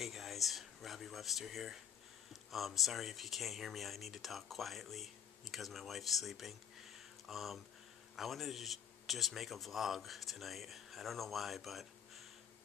Hey guys, Robbie Webster here. Um, sorry if you can't hear me, I need to talk quietly because my wife's sleeping. Um, I wanted to just make a vlog tonight. I don't know why, but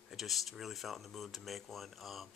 I just really felt in the mood to make one. Um,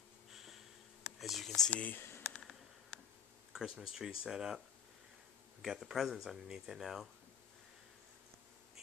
as you can see, Christmas tree set up. We've got the presents underneath it now.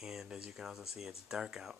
And as you can also see, it's dark out.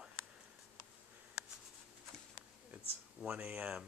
It's 1 a.m.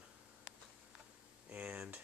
and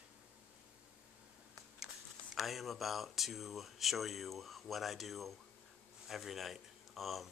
I am about to show you what I do every night um,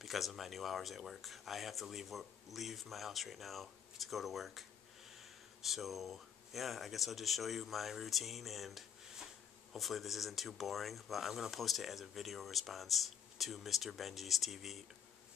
because of my new hours at work. I have to leave leave my house right now to go to work. So yeah, I guess I'll just show you my routine and hopefully this isn't too boring, but I'm gonna post it as a video response to Mr. Benji's TV.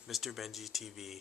Mr. Benji TV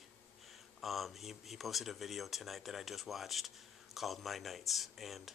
um, he, he posted a video tonight that I just watched called My Nights. And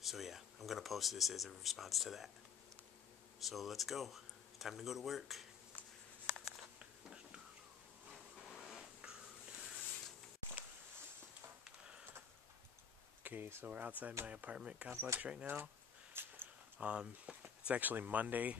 so, yeah, I'm going to post this as a response to that. So, let's go. Time to go to work. Okay, so we're outside my apartment complex right now. Um, it's actually Monday.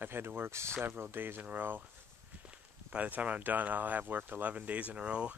I've had to work several days in a row by the time I'm done, I'll have worked 11 days in a row.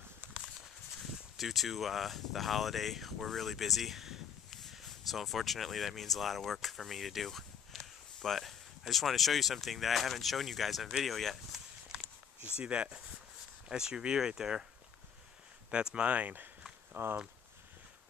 Due to uh, the holiday, we're really busy. So unfortunately, that means a lot of work for me to do. But I just want to show you something that I haven't shown you guys on video yet. You see that SUV right there? That's mine. Um,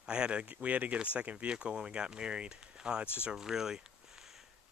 I had to. We had to get a second vehicle when we got married. Uh, it's just a really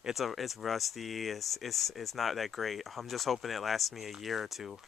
it's a it's rusty. It's it's it's not that great. I'm just hoping it lasts me a year or two.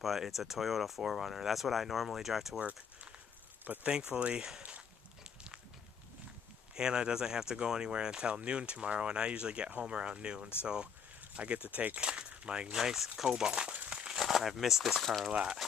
But it's a Toyota 4Runner. That's what I normally drive to work. But thankfully, Hannah doesn't have to go anywhere until noon tomorrow, and I usually get home around noon. So I get to take my nice Cobalt. I've missed this car a lot.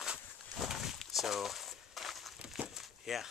So yeah.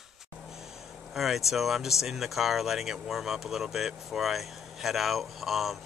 All right, so I'm just in the car letting it warm up a little bit before I head out. Um,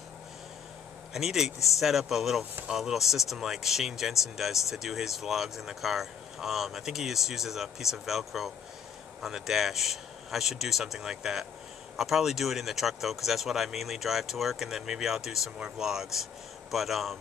I need to set up a little a little system like Shane Jensen does to do his vlogs in the car. Um, I think he just uses a piece of Velcro on the dash. I should do something like that. I'll probably do it in the truck though, because that's what I mainly drive to work, and then maybe I'll do some more vlogs. But um,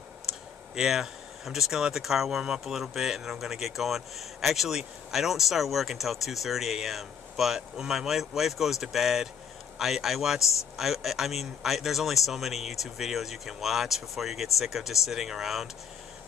yeah, I'm just gonna let the car warm up a little bit, and then I'm gonna get going. Actually, I don't start work until 2:30 a.m. But when my wife goes to bed, I, I watch I I mean I there's only so many YouTube videos you can watch before you get sick of just sitting around.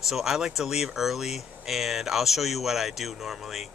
So I like to leave early and I'll show you what I do normally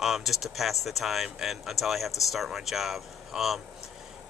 um, just to pass the time and until I have to start my job. Um,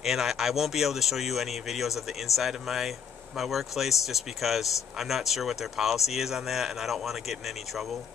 and I, I won't be able to show you any videos of the inside of my my workplace just because I'm not sure what their policy is on that and I don't want to get in any trouble.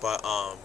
But um,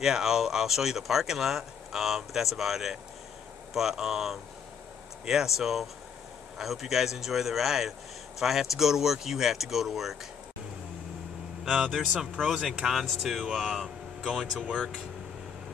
yeah, I'll I'll show you the parking lot. Um, but that's about it. But um, yeah, so I hope you guys enjoy the ride. If I have to go to work, you have to go to work. Now, there's some pros and cons to uh, going to work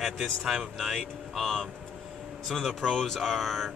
at this time of night. Um, some of the pros are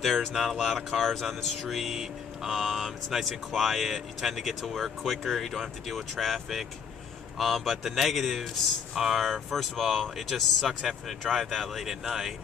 there's not a lot of cars on the street. Um, it's nice and quiet. You tend to get to work quicker. You don't have to deal with traffic. Um, but the negatives are, first of all, it just sucks having to drive that late at night.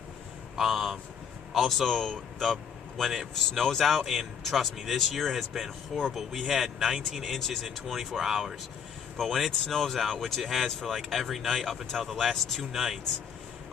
Um, also, the when it snows out, and trust me, this year has been horrible. We had 19 inches in 24 hours. But when it snows out, which it has for like every night up until the last two nights,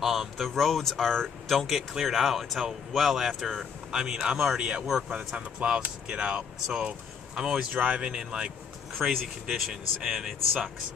um, the roads are don't get cleared out until well after. I mean, I'm already at work by the time the plows get out, so I'm always driving in like crazy conditions, and it sucks.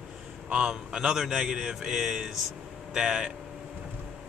Um, another negative is that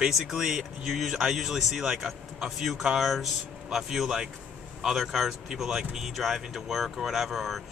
basically you I usually see like a a few cars, a few like other cars, people like me driving to work or whatever, or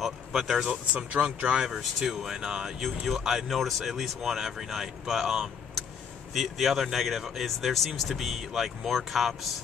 uh, but there's some drunk drivers too, and uh, you you I notice at least one every night. But um, the the other negative is there seems to be like more cops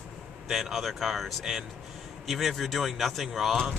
than other cars, and even if you're doing nothing wrong,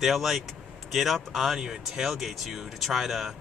they'll like get up on you and tailgate you to try to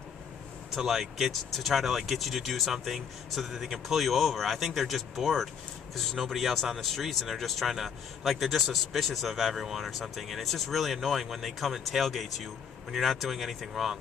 to like get to try to like get you to do something so that they can pull you over. I think they're just bored because there's nobody else on the streets and they're just trying to like they're just suspicious of everyone or something and it's just really annoying when they come and tailgate you when you're not doing anything wrong.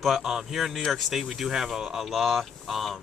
But um, here in New York State, we do have a, a law um,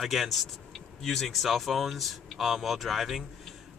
against using cell phones um, while driving.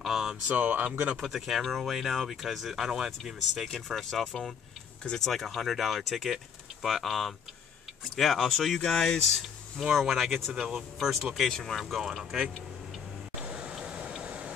Um, so I'm gonna put the camera away now because I don't want it to be mistaken for a cell phone because it's like a hundred dollar ticket. But um, yeah, I'll show you guys more when I get to the lo first location where I'm going. Okay.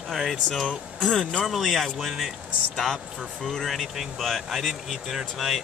Alright, so normally I wouldn't stop for food or anything, but I didn't eat dinner tonight,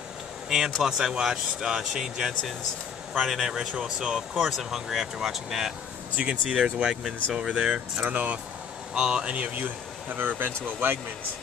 and plus I watched uh, Shane Jensen's Friday Night Ritual, so of course I'm hungry after watching that. So you can see there's a Wegmans over there. I don't know if uh, any of you have ever been to a Wegmans,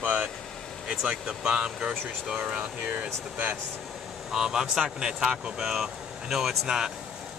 but it's like the bomb grocery store around here. It's the best. Um, I'm stopping at Taco Bell. I know it's not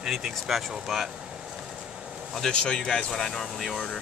anything special, but I'll just show you guys what I normally order.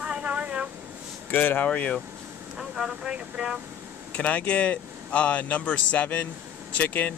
Hi, how are you? Good, how are you? I'm good. What can I get for you? Can I get uh, number seven chicken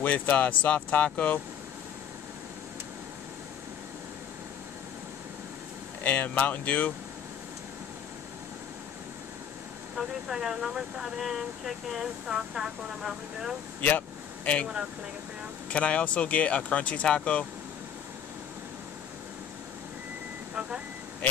with uh, soft taco and Mountain Dew? Okay, so I got a number seven, chicken, soft taco, and a Mountain Dew. Yep. And And what else can I get for you? can I also get a crunchy taco Okay.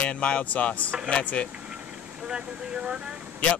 and mild sauce? And that's it. Does that complete your order? Yep.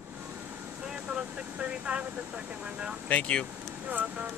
Okay, so it's 635 at the second window. Thank you. You're welcome.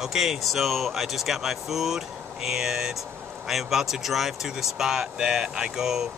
Okay, so I just got my food and I am about to drive to the spot that I go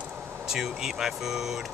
to eat my food.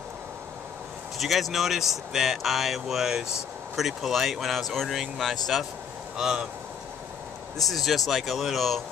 Did you guys notice that I was pretty polite when I was ordering my stuff? Um, this is just like a little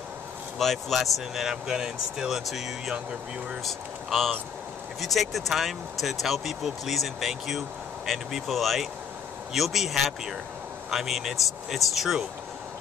life lesson that I'm going to instill into you younger viewers. Um, if you take the time to tell people please and thank you and to be polite, you'll be happier. I mean, it's it's true.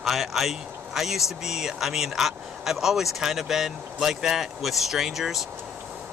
I I I used to be. I mean, I I've always kind of been like that with strangers,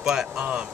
but um,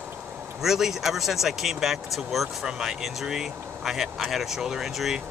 really, ever since I came back to work from my injury, I had I had a shoulder injury.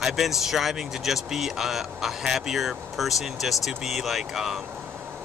I've been striving to just be a, a happier person, just to be like um,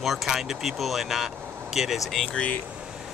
more kind to people and not get as angry,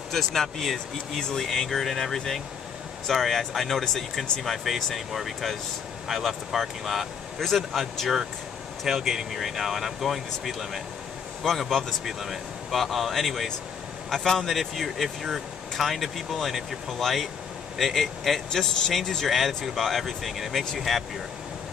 just not be as e- easily angered and everything. Sorry, I, I noticed that you couldn't see my face anymore because I left the parking lot. There's a, a jerk tailgating me right now, and I'm going the speed limit. I'm going above the speed limit. But uh, anyways, I found that if you if you're kind to people and if you're polite, it, it, it just changes your attitude about everything, and it makes you happier.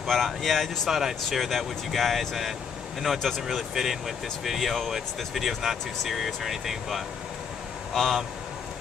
But uh, yeah, I just thought I'd share that with you guys, and I know it doesn't really fit in with this video. It's this video's not too serious or anything, but um,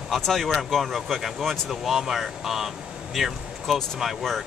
I'll tell you where I'm going real quick. I'm going to the Walmart um, near close to my work.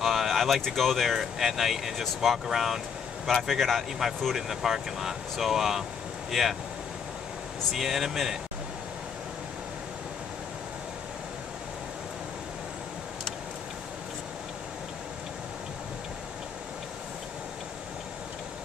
Uh, I like to go there at night and just walk around, but I figured I'd eat my food in the parking lot. So uh, yeah, see you in a minute.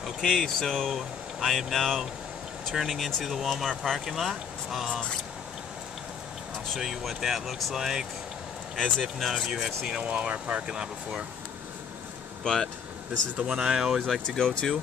Okay, so I am now turning into the Walmart parking lot. Um, I'll show you what that looks like, as if none of you have seen a Walmart parking lot before. But this is the one I always like to go to.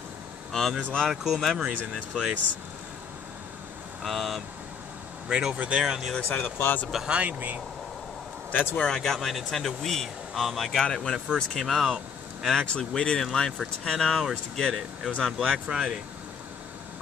Um, there's a lot of cool memories in this place. Um, right over there on the other side of the plaza behind me, that's where I got my Nintendo Wii. Um, I got it when it first came out and actually waited in line for 10 hours to get it. It was on Black Friday.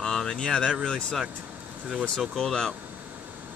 Um, and yeah, that really sucked because it was so cold out.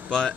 But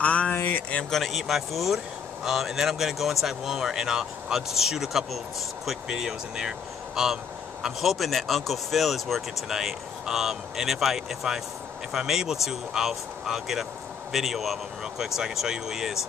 I am gonna eat my food, um, and then I'm gonna go inside Walmart and I'll I'll shoot a couple quick videos in there. Um, I'm hoping that Uncle Phil is working tonight, um, and if I if I if I'm able to, I'll I'll get a video of him real quick so I can show you who he is.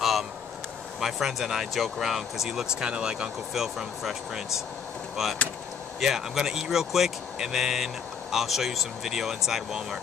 Um, my friends and I joke around because he looks kind of like Uncle Phil from Fresh Prince. But yeah, I'm gonna eat real quick and then I'll show you some video inside Walmart.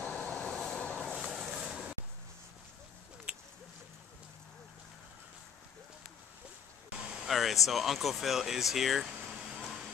Alright, so Uncle Phil is here,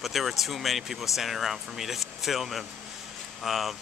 but there were too many people standing around for me to film him. Um,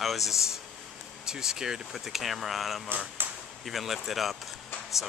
I was just too scared to put the camera on him or even lift it up. So,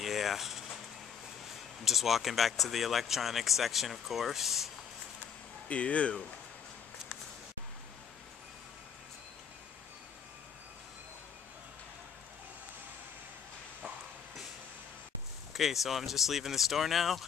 yeah. I'm just walking back to the electronics section, of course. Ew. Okay, so I'm just leaving the store now.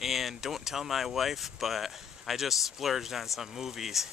And don't tell my wife, but I just splurged on some movies.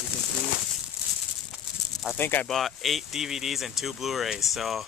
You can see. I think I bought eight DVDs and two Blu-rays, so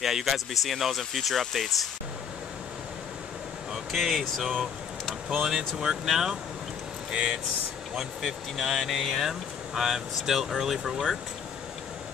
yeah, you guys will be seeing those in future updates. Okay, so I'm pulling into work now. It's 1.59 a.m. I'm still early for work.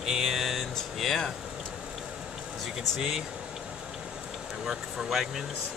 And yeah, as you can see, I work for Wegmans.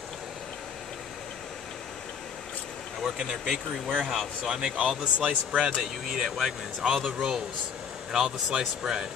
I work in their bakery warehouse, so I make all the sliced bread that you eat at Wegmans, all the rolls, and all the sliced bread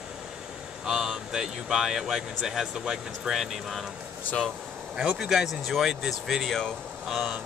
um, that you buy at Wegmans that has the Wegmans brand name on them. So I hope you guys enjoyed this video. Um,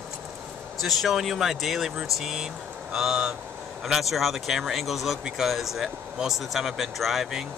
just showing you my daily routine. Um, I'm not sure how the camera angles look because most of the time I've been driving.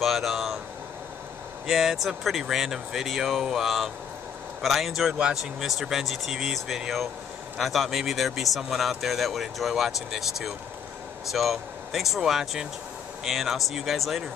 But um, yeah, it's a pretty random video. Um, but I enjoyed watching Mr. Benji TV's video. And I thought maybe there'd be someone out there that would enjoy watching this too. So, thanks for watching. And I'll see you guys later.